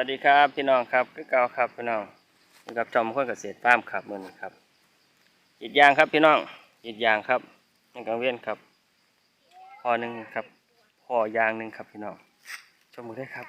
วัสดีครับพี่น้องครับคือเก่าครับพี่น้องกับจอมคนเกษตรฟาร์มครับมือนี้ครับอีกอย่างครับพี่น้องอีกอย่างครับยังกังเวียนครับพอหนึ่งครับพอยางหนึ่งครับพี่น้องชมมือได้ครับ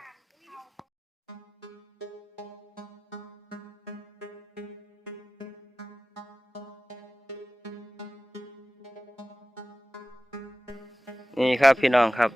นี่ครับพี่น้องครับ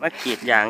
มากรีดยาง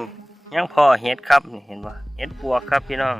ยังพอเห็ดครับนี่เห็นปะเห็ดปวกครับพี่น้อง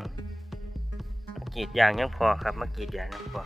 มากีดยางยังพอครับมากีดยางยังพอ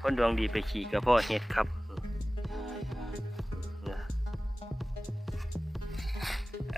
คนดวงดีไปขี่กับพ่อเห็ดครับ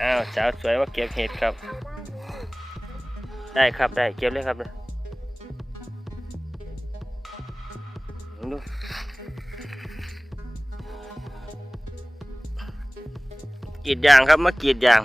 อ้าวสาวสวยว่าเก็บเห็ดครับ ได้ครับได้เก็บเลยครับเลยดูกีดยางครับมากรีดยาง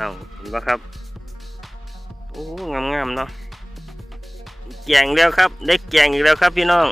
น้องเห็นปะครับ โอ้งามงามๆเนาะแกงแล้วครับ ได้แกงอีกแล้วครับพี่น้อง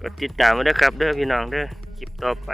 กดติดตามมาด้วยครับเด้อพี่น้องเด้อคลิปต่อไป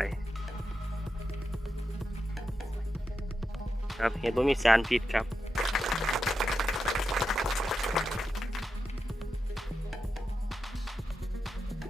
ครับเห็นว่ามีสารพิษครับ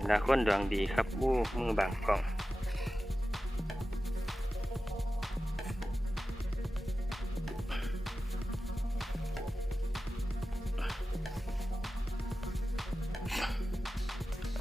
นาคนดวงดีครับบู้มือบางกล่อง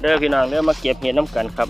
ด้อพี่น้องเด้อมาเก็บเห็ดน้ำกันครับ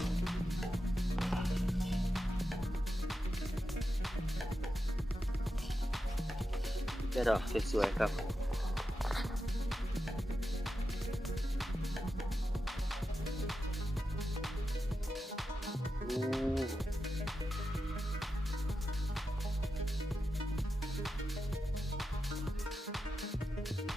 เด้อดอกสวยๆครับ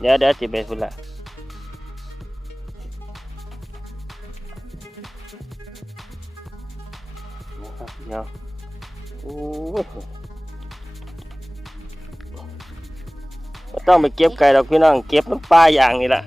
เดี๋ยวเดี๋ยวจะไปพุ่นละ เดี๋ยวโอ้ยต้องไปเก็บไก่หรอกพี่น้อง เก็บน้ำปลาอย่างนี้แหละ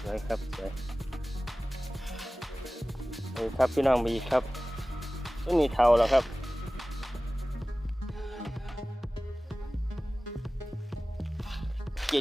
สวยครับสวยนี่ครับพี่น้องมีครับต้นนี้เทาแล้วครับ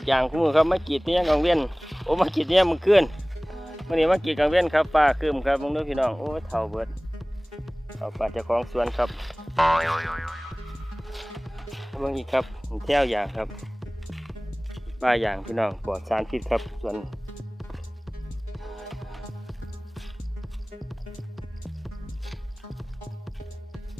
ดยางคู่มือครับมากรีดเนี่ยกลางเวียนโอ้มากรีดเนี่ยมันขึ้นมื่อนี้มากรีดกลางเวียนครับป้าคืมครับมึงดูพี่น้องโอ้เท่าเบิดเท่าป่าจะคล้องสวนครับเบิ่งอีกครับแถวยางครับป้ายางพี่น้องปลอดสารพิษครับส่วน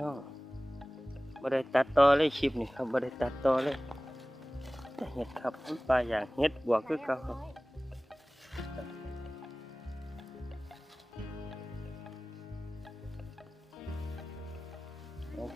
น้องบ่ได้ตัดต่อเลยคลิปนี่ครับบ่ได้ตัดต่อเลยแต่เห็ดครับปลาอย่างเห็ดบวกคือเก่าครับ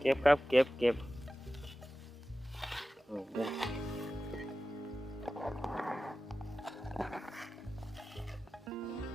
เก็บครับเก็บเก็บ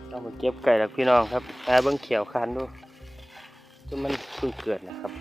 ต้องมาเก็บไก่แล้วพี่น้องครับหาเบิ้งเขียวคันดู จนมันเพิ่งเกิดนะครับ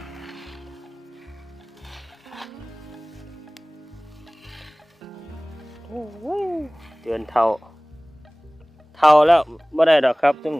โอ้โหเดือนเท่า เท่าแล้วบ่ได้ดอกครับซึ่ง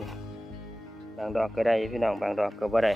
บางดอกก็ได้พี่น้องบางดอกก็บ่ได้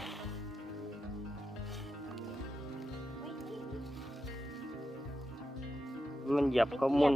มันหยับเขามุน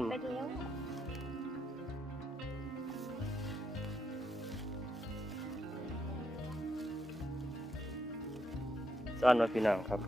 ไปแล้วซ่อนไว้พี่น้องครับ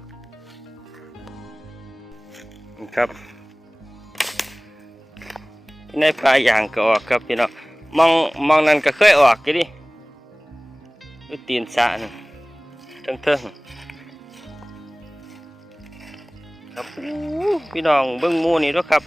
นะครับในปลายอย่างก็ออกครับพี่น้องมองมองนั้นก็เคยออกกี่ดิด้วยตีนสะนั่นเทิงเทิงครับพี่น้องเบิ้งมูนี่ด้วยครับ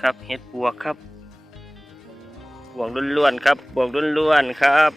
ครับเห็ดปวกครับ บวกล้วนๆครับ บวกล้วนๆครับ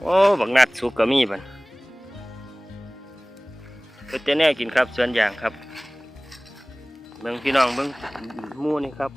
โอ้บักนัดสุกก็มีบันก็จะแน่กินครับส่วนอย่างครับเบิ่งพี่น้องเบิ่งมูนี่ครับ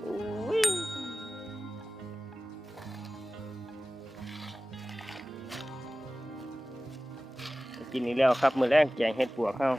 โอ้ยกินอีกแล้วครับ มือแรกแกงเห็ดปวกเข้า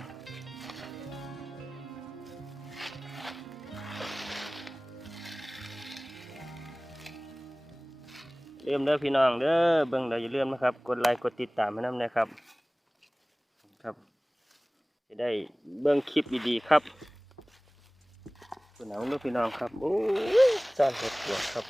เริ่มเด้อพี่น้องเด้อเบิ่งเดี๋ยวอย่าลืมนะครับ กดไลค์กดติดตามให้น้ำนะครับ ครับ จะได้เบิ่งคลิปดีๆครับคุณน้องลูกพี่น้องครับโอ้ยซ่อนเห็ดปวกครับ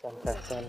ซ่อนค่ะซ่อน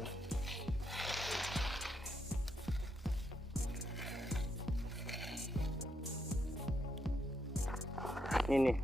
นี่นี่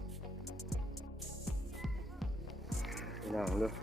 พี่น้องลูก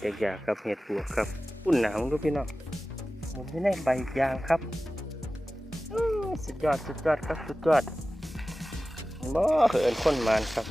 เด็กยาครับเห็ดปวกครับอุ่นหนาวลูกพี่น้องผมไม่ได้ใบยางครับสุดยอดสุดยอดครับสุดยอดบ่เขินคนมานครับ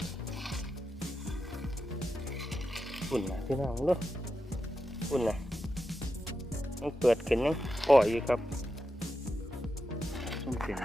อุ่นนะพี่น้องลูกอุ่นนะยังเปิดขึ้นยังปล่อยอยู่ครับชุ่มเสียง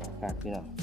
อากาศพี่น้อง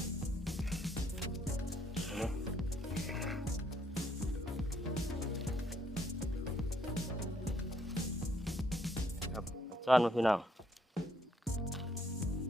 ซ่อนมาพี่น้อง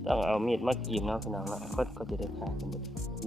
ต้องเอามีดมากรีดนะพี่น้องนะก็ก็จะได้ขาดกันด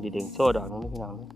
ดีดึงโซ่ดอกนึงนะพี่น้องเนาะ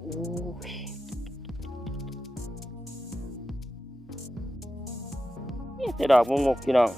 โอ้ยนี่แต่ดอกงกพี่น้อง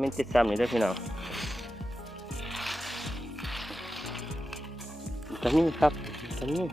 มันติดซ้ำนี่เด้วยพี่น้องตรงนี้ครับ ตรงนี้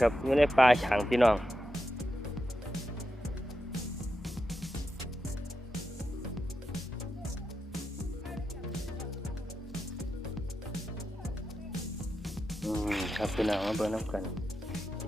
ครับอยู่ในป่าฉางพี่น้องอืมครับพี่น้องมาเบิ่งน้ำกัน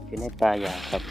อยู่ในป่าอย่างครับ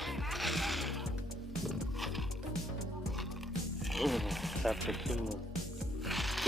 ครับเป็นจุ่มหนึ่ง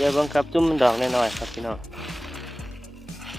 เดี๋ยวบังคับจุ่มมันดอกน้อยๆครับพี่น้อง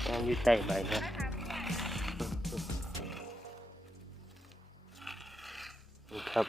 ยังอยู่ใต้ใบนี่ครับ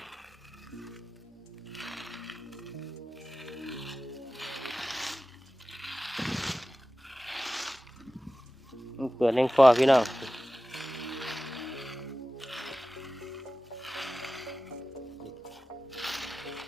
เปิดเล่งฟอพี่น้อง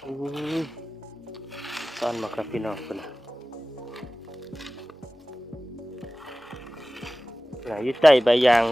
อซ่อนมาครับพี่น้องคนน่ะ ไหนอยู่ใต้ใบยาง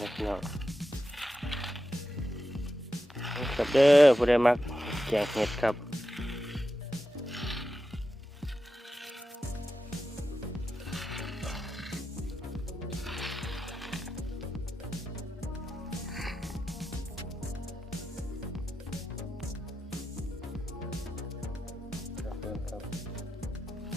นะพี่น้องครับเด้อผู้ใดมักแกงเห็ดครับ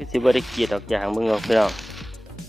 พี่สิบริกีดออกอย่างมึงออกพี่น้อง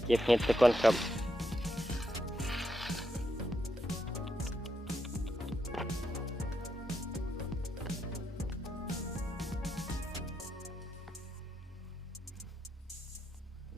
เก็บเห็ดไปก่อนครับ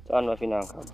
จ้อนมาพี่น้องครับ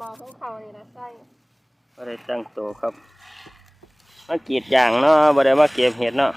มองของเขาเลยนะไส้ ก็ได้ตั้งโตครับมากรีดยางเนาะบ่ได้มาเก็บเห็ดเนาะ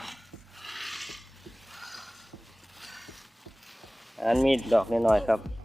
อันมีดอกน้อยๆครับครับ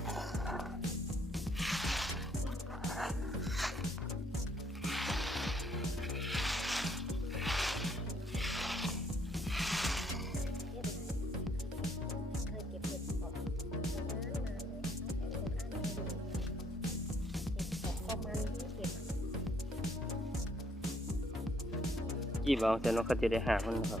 จีบเอาแต่น้องเขาจะได้หามันนะครับ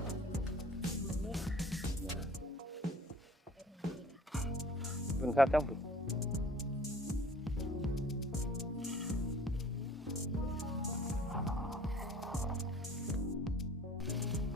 คุณครับต้องฝึก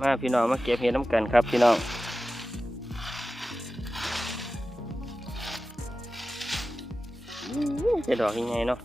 มาพี่น้องมาเก็บเห็ดน้ำกันครับพี่น้องอื้อจะดอกยังไงเนาะ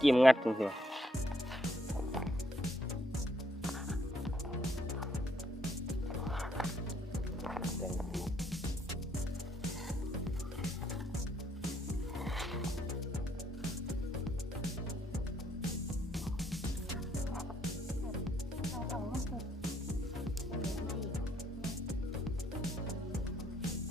กี้มันงัดจริงๆ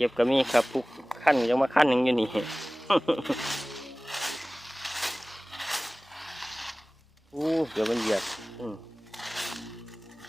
ก็แดกเก็บก็มีครับทุกขั้นยังมาขั้นหนึ่งอยู่นี่อู้เดี๋ยวมันเหยียบ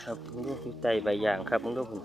ครับมึงดูอยู่ใต้ใบยางครับมึงดูผม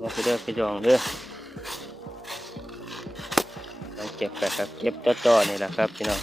มาไปเด้อไปจองเด้อต้องเก็บกันครับ เก็บจ่อๆนี่แหละครับพี่น้อง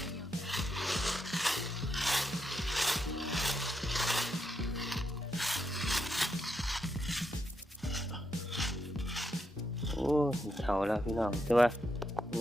เฉาแล้วพี่น้องแต่ว่า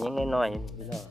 ยังน้อยๆพี่น้อง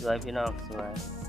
สวยพี่น้องสวย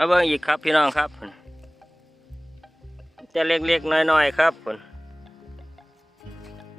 เอาเบิ่งอีกครับพี่น้องครับจะเล็กๆน้อยๆครับผม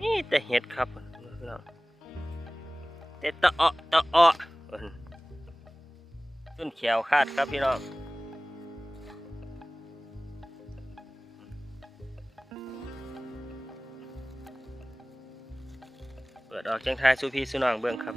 นี่แต่เห็ดครับพี่น้องแต่ตะอ้อตะเอ้อต้นเขียวคาดครับพี่น้องเปิดออกจังทายสุพีสุนองเบื้องครับ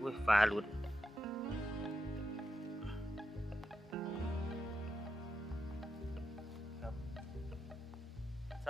อุ้ยฟ้าหลุด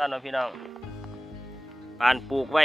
ซ่อนเนาะพี่น้องปานปลูกไว้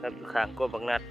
ครับอยู่ข้างกบบักนัด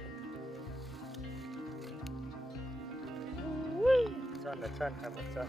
อุ้ยซ่อนนะซ่อนครับซ่อน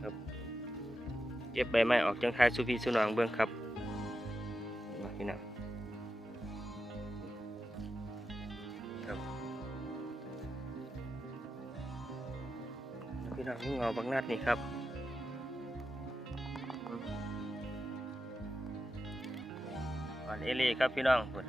ครับเก็บใบไม้ออกจังทายสุพีสุนองเบื้องครับ น้องนี่เงาบักนัดนี่ครับอืมก่อนเอเล่ครับพี่น้องปวด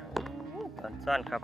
ตอนซ่อนครับ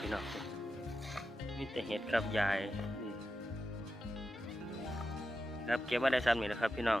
พี่น้องมีแต่เห็ดครับยาย ครับเก็บมาได้ซ้ำนี่แหละครับพี่น้อง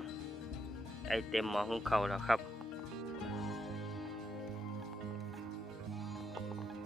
ไอเต็มหมอของเขาแล้วครับ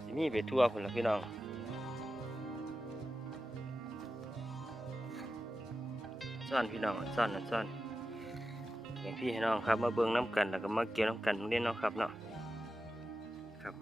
สิมีไปทั่วคนละพี่น้องซ่อนพี่น้องซ่อนนะซ่อนอย่างพี่ให้น้องครับ มาเบิ่งน้ำกันแล้วก็มาเกี่ยวน้ำกันเล่นเนาะครับเนาะครับ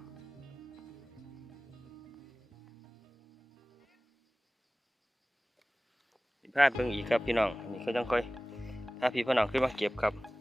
พลาดเบิ่งอีกครับพี่น้องอันนี้เขาต้องค่อยถ้าพี่พี่น้องขึ้นมาเก็บครับ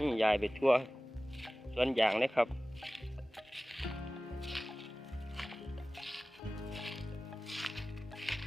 นี่ยายไปทั่วสวนยางเลยครับ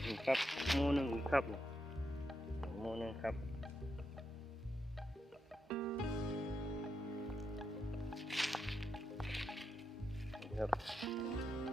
นี่ครับหมูหนึ่งครับหมูหนึ่งครับครับ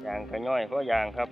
ยางกระย่อยเพราะยางครับ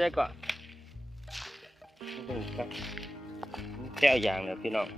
ช่ก่อนนี่ครับแก้วยางเลยพี่น้อง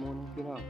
มูนพี่น้อง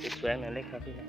สุดแสวงนั่นเลยครับพี่น้อง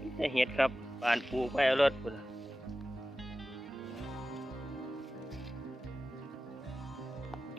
นี่แต่เห็ดครับบานปูไปเอารถพุ่น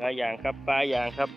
ลาอย่างครับปลาอย่างครับ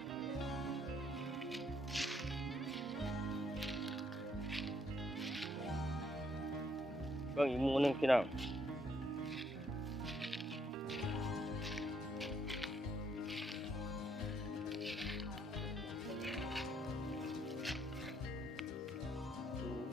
เบิ่งอีกหมูนึงพี่น้อง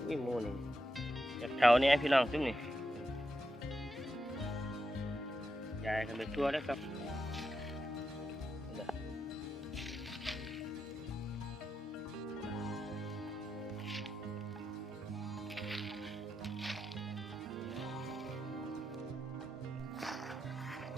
อุ้ยหมูนี่จากแถวนี้พี่น้องซุ่มนี่ยายกันไปตัวแล้วครับ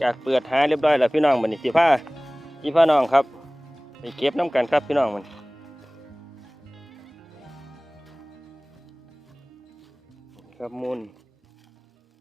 จากเปิดหาเรียบร้อยแล้วพี่น้องมันนี่สิผ้าสิผ้าน้องครับ ไปเก็บน้ำกันครับพี่น้องมันครับมูล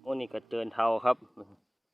มูลนี่ก็เตือนเทาครับ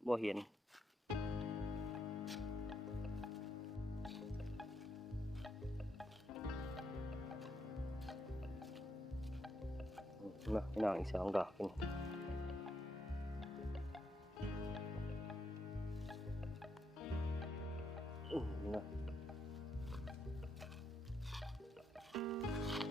บ่เห็นพี่น้องอีกสองดอกเป็น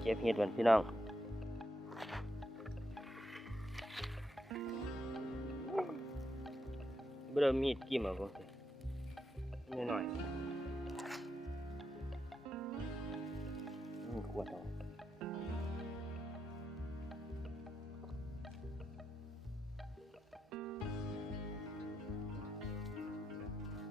เก็บเห็ดวันพี่น้องบ่ได้มีดกิ่มเอาบ่นิดหน่อยขวดเอา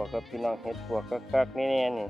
วกกับพี่น้องเฮ็ดบวกกักๆแน่ๆนี่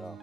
ดอก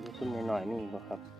นี่ขึ้นหน่อยๆนี่บ่ครับ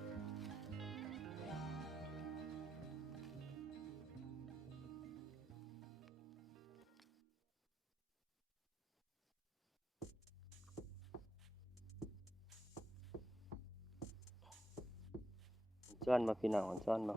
อนมาพี่น้องจ้อนมา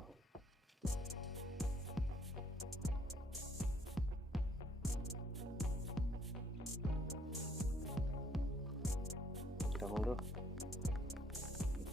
ลองดู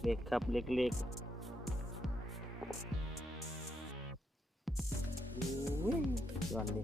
เล็กครับเล็กๆอุ้ยจ้อนดิ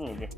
นี่ต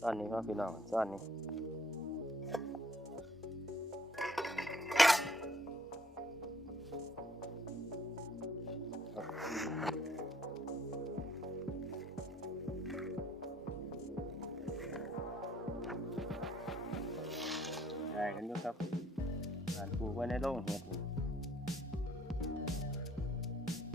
ซ่อนนี้ก็พี่น้องซ่อนนี้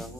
นี่ดอก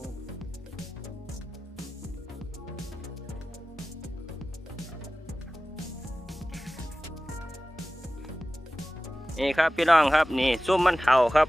นี่นี่ครับพี่น้องครับนี่ส้มมันเทาครับ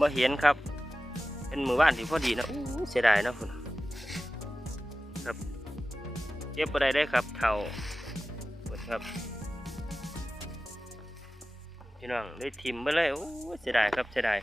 มาเห็นครับ เป็นมือบ้านที่พอดีนะอู้เสียดายนะคุณครับเก็บอะไรได้ครับเทาครับพี่น้องได้ทิมไปเลยโอ้เสียดายครับเสียดาย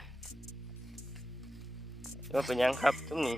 ก็เป็นยังครับตรงนี้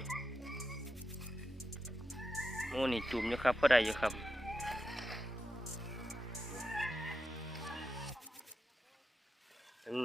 โอ้นี่จุ่มอยู่ครับพอได้อยู่ครับ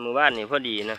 หมู่บ้านนี่พอดีนะ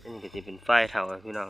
นนี้ก็จะเป็นไฟเถาพี่น้อง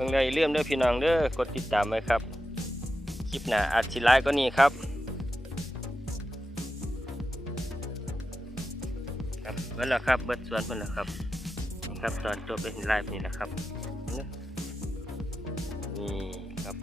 บิ่งได้เรื่อมเด้อพี่น้องเด้อกดติดตามไว้ครับ คลิปหน้าอาจสิไลฟ์ก็นี่ครับครับเบิดแล้วครับเบิดส่วนเบิดแล้วครับครับตอนจบเป็นไลฟ์นี่แหละครับนี่ครับ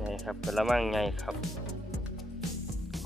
นี่ครับกระมังไงครับ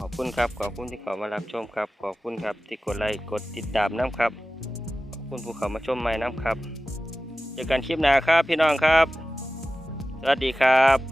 ขอบคุณครับ ขอบคุณที่เขามารับชมครับ ขอบคุณครับที่กดไลค์กดติดตามน้ำครับ ขอบคุณผู้เขามาชมใหม่น้ำครับเจอกันคลิปหน้าครับพี่น้องครับ สวัสดีครับ